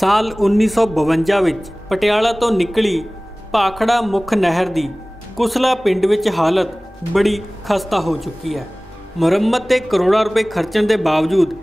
ਸਾਲ 1952 ਵਿੱਚ ਪਟਿਆਲਾ ਤੋਂ ਨਿਕਲੀ ਭਾਖੜਾ ਮੁੱਖ ਨਹਿਰ ਦੀ ਕੁਸਲਾ ਪਿੰਡ ਵਿੱਚ ਹਾਲਤ ਬੜੀ ਖਸਤਾ ਹੋ ਚੁੱਕੀ ਹੈ। ਮੁਰੰਮਤ ਤੇ ਕਰੋੜਾਂ ਰੁਪਏ ਖਰਚਣ ਦੇ ਬਾਵਜੂਦ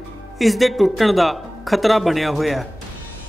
ਇਸ ਦੇ ਟੁੱਟਣ ਦਾ ਖਤਰਾ ਬਣਿਆ ਹੋਇਆ ਹੈ।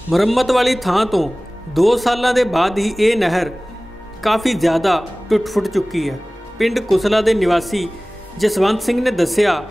ਮੁਰੰਮਤ ਵਾਲੀ ਥਾਂ ਤੋਂ 2 ਸਾਲਾਂ ਦੇ ਬਾਅਦ ਹੀ ਇਹ ਨਹਿਰ ਕਾਫੀ ਜ਼ਿਆਦਾ ਟੁੱਟ-ਫੁੱਟ ਚੁੱਕੀ ਹੈ। ਪਿੰਡ ਕੁਸਲਾ ਦੇ ਨਿਵਾਸੀ ਜਸਵੰਤ ਸਿੰਘ ਨੇ ਦੱਸਿਆ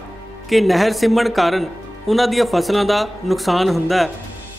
ਕਿ ਨਹਿਰ ਸਿਮਣ ਕਾਰਨ ਉਹਨਾਂ ਦੀਆਂ ਫਸਲਾਂ ਦਾ ਨੁਕਸਾਨ ਹੁੰਦਾ ਹੈ।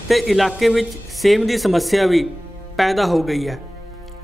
ਤੇ ਇਲਾਕੇ ਵਿੱਚ ਸੇਮ ਦੀ ਸਮੱਸਿਆ ਵੀ ਪੈਦਾ ਹੋ ਗਈ ਹੈ।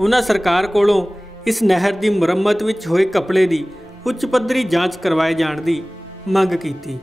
ਉਹਨਾਂ ਸਰਕਾਰ ਕੋਲੋਂ ਇਸ ਨਹਿਰ ਦੀ ਮੁਰੰਮਤ ਵਿੱਚ ਹੋਏ ਕਪੜੇ ਦੀ ਉੱਚ ਪੱਧਰੀ ਜਾਂਚ ਕਰਵਾਏ ਜਾਣ ਦੀ ਮੰਗ ਕੀਤੀ।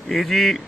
ਇਹ ਜੀ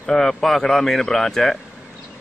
ਭਾਖੜਾ ਮੇਨ ਬ੍ਰਾਂਚ ਹੈ,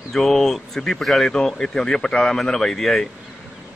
ਜੋ ਸਿੱਧੀ ਪਟਿਆਲੇ ਤੋਂ ਇੱਥੇ ਆਉਂਦੀ ਹੈ, ਪਟਿਆਲਾ ਮੈਂਦਨ ਵਜਦੀ ਹੈ ਇਹ।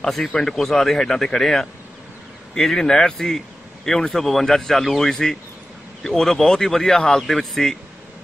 ਅਸੀਂ ਪਿੰਡ ਕੋਸਾ ਦੇ ਹੈਡਾਂ ਤੇ ਖੜੇ ਆ ਇਹ ਜਿਹੜੀ ਨਹਿਰ ਸੀ, ਇਹ 1952 ਚ ਚਾਲੂ ਹੋਈ ਸੀ ਤੇ ਉਦੋਂ ਬਹੁਤ ਹੀ ਵਧੀਆ ਹਾਲਤ ਦੇ ਵਿੱਚ ਸੀ।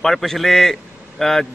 ਪਰ ਪਿਛਲੇ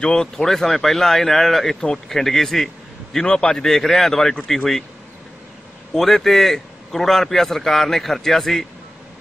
ਜੋ ਥੋੜੇ ਸਮੇਂ ਪਹਿਲਾਂ ਇਹ ਨਹਿਰ ਇੱਥੋਂ ਖਿੰਡ ਗਈ ਸੀ, ਜਿਹਨੂੰ ਆਪਾਂ ਅੱਜ ਦੇਖ ਰਹੇ ਹਾਂ, ਦੁਬਾਰੇ ਟੁੱਟੀ ਹੋਈ। ਉਹਦੇ ਤੇ ਕਰੋੜਾਂ ਰੁਪਇਆ ਸਰਕਾਰ ਨੇ ਖਰਚਿਆ ਸੀ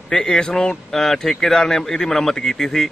ਤੇ ਇਸ ਨੂੰ ਠੇਕੇਦਾਰ ਨੇ ਇਹਦੀ ਮੁਰੰਮਤ ਕੀਤੀ ਸੀ।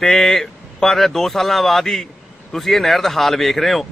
ਤੇ ਪਰ 2 ਸਾਲਾਂ ਬਾਅਦ ਹੀ ਤੁਸੀਂ ਇਹ ਨਹਿਰ ਦਾ ਹਾਲ ਵੇਖ ਰਹੇ ਹੋ,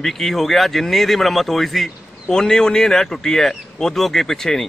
ਵੀ ਕੀ ਹੋ ਗਿਆ। ਜਿੰਨੀ ਦੀ ਮੁਰੰਮਤ ਹੋਈ ਸੀ, ਓਨੀ ਓਨੀ ਨਹਿਰ ਟੁੱਟੀ ਹੈ, ਉਦੋਂ ਅੱਗੇ ਪਿੱਛੇ ਨਹੀਂ।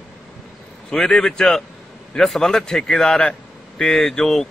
ਸੋ ਇਹਦੇ ਵਿੱਚ ਜਿਹੜਾ ਸੰਬੰਧਿਤ ਠੇਕੇਦਾਰ ਹੈ ਤੇ ਜੋ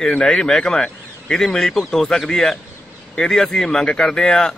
ਇਹ ਨਹਿਰੀ ਮਹਿਕਮਾ ਹੈ ਇਹਦੀ ਮਿਲੀ ਭੁਗਤ ਹੋ ਸਕਦੀ ਹੈ। ਇਹਦੀ ਅਸੀਂ ਮੰਗ ਕਰਦੇ ਹਾਂ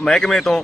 ਮਹਿਕਮੇ ਤੋਂ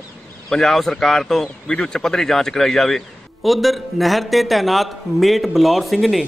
ਪੰਜਾਬ ਸਰਕਾਰ ਤੋਂ ਵੀ ਇਹਦੀ ਉੱਚ ਪੱਧਰੀ ਜਾਂਚ ਕਰਾਈ ਜਾਵੇ। ਉਧਰ ਨਹਿਰ ਤੇ ਤਾਇਨਾਤ ਮੇਟ ਬਲੌਰ ਸਿੰਘ ਨੇ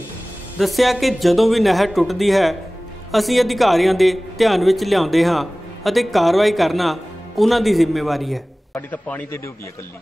ਦੱਸਿਆ ਕਿ ਜਦੋਂ ਵੀ ਨਹਿਰ ਟੁੱਟਦੀ ਹੈ ਅਸੀਂ ਅਧਿਕਾਰੀਆਂ ਦੇ ਧਿਆਨ ਵਿੱਚ ਲਿਆਉਂਦੇ ਹਾਂ ਅਤੇ ਕਾਰਵਾਈ ਕਰਨਾ ਉਹਨਾਂ ਦੀ ਜ਼ਿੰਮੇਵਾਰੀ ਹੈ। ਸਾਡੀ ਤਾਂ ਪਾਣੀ ਤੇ ਡਿਊਟੀ ਹੈ ਕੱਲੀ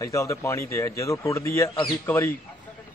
ਅਸੀਂ ਤਾਂ ਆਪਦੇ ਪਾਣੀ ਤੇ ਹੈ। ਜਦੋਂ ਟੁੱਟਦੀ ਹੈ ਅਸੀਂ ਇੱਕ ਵਾਰੀ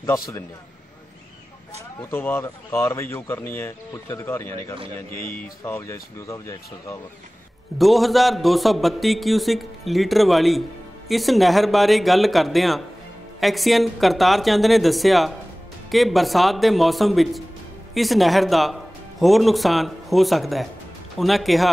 ਦੱਸ ਦਿੰਨੇ ਹਾਂ। ਉਹ ਤੋਂ ਬਾਅਦ ਕਾਰਵਾਈ ਜੋ ਕਰਨੀ ਹੈ, ਉੱਚ ਅਧਿਕਾਰੀਆਂ ਨੇ ਕਰਨੀ ਹੈ, ਜੇਈ ਸਾਹਿਬ ਜਾਂ ਐਸਡੀਓ ਸਾਹਿਬ ਜਾਂ ਐਕਸਲ ਸਾਹਿਬ। 2232 ਕਿਊਸਿਕ ਲੀਟਰ ਵਾਲੀ ਇਸ ਨਹਿਰ ਬਾਰੇ ਗੱਲ ਕਰਦਿਆਂ ਐਕਸੀਅਨ ਕਰਤਾਰ ਚੰਦ ਨੇ ਦੱਸਿਆ ਕਿ ਬਰਸਾਤ ਦੇ ਮੌਸਮ ਵਿੱਚ ਇਸ ਨਹਿਰ ਦਾ ਹੋਰ ਨੁਕਸਾਨ ਹੋ ਸਕਦਾ ਹੈ। ਉਹਨਾਂ ਕਿਹਾ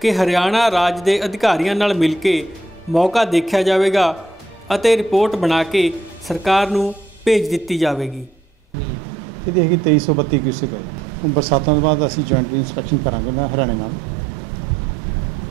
ਕਿ ਹਰਿਆਣਾ ਰਾਜ ਦੇ ਅਧਿਕਾਰੀਆਂ ਨਾਲ ਮਿਲ ਕੇ ਮੌਕਾ ਦੇਖਿਆ ਜਾਵੇਗਾ ਅਤੇ ਰਿਪੋਰਟ ਬਣਾ ਕੇ ਸਰਕਾਰ ਨੂੰ ਭੇਜ ਦਿੱਤੀ ਜਾਵੇਗੀ। ਇਹਦੀ ਹੈਗੀ 2332 ਕਿਊਸਿਕ ਹੈ ਹੁਣ ਬਰਸਾਤਾਂ ਤੋਂ ਬਾਅਦ ਅਸੀਂ ਜੁਆਇੰਟਲੀ ਇਨਸਪੈਕਸ਼ਨ ਕਰਾਂਗੇ ਨਾ ਹਰਿਆਣੇ ਨਾਲ।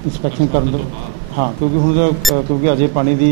ਇਨਸਪੈਕਸ਼ਨ ਕਰਨ ਤੋਂ ਹਾਂ ਕਿਉਂਕਿ ਹੁਣ ਕਿਉਂਕਿ ਅਜੇ ਪਾਣੀ ਦੀ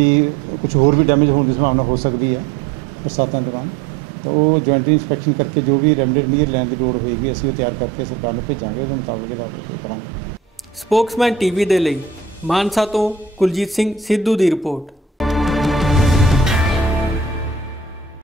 ਕੁਝ ਹੋਰ ਵੀ ਡੈਮੇਜ ਹੋਣ ਦੀ ਸੰਭਾਵਨਾ ਹੋ ਸਕਦੀ ਹੈ ਬਰਸਾਤਾਂ ਦੌਰਾਨ। ਤਾਂ ਉਹ ਜੁਆਇੰਟਲੀ ਇਨਸਪੈਕਸ਼ਨ ਕਰਕੇ ਜੋ ਵੀ ਰੈਮਡੀ ਨੀਅਰ ਲੈਣ ਦੀ ਲੋੜ ਹੋਏਗੀ ਅਸੀਂ ਉਹ ਤਿਆਰ ਕਰਕੇ ਸਰਕਾਰ ਨੂੰ ਭੇਜਾਂਗੇ ਉਹਦੇ ਮੁਤਾਬਕ ਇਹਦਾ ਕਰਾਂਗੇ ਸਪੋਕਸਮੈਨ ਟੀਵੀ ਦੇ ਲਈ ਮਾਨਸਾ ਤੋਂ ਕੁਲਜੀਤ ਸਿੰਘ ਸਿੱਧੂ ਦੀ ਰਿਪੋਰਟ।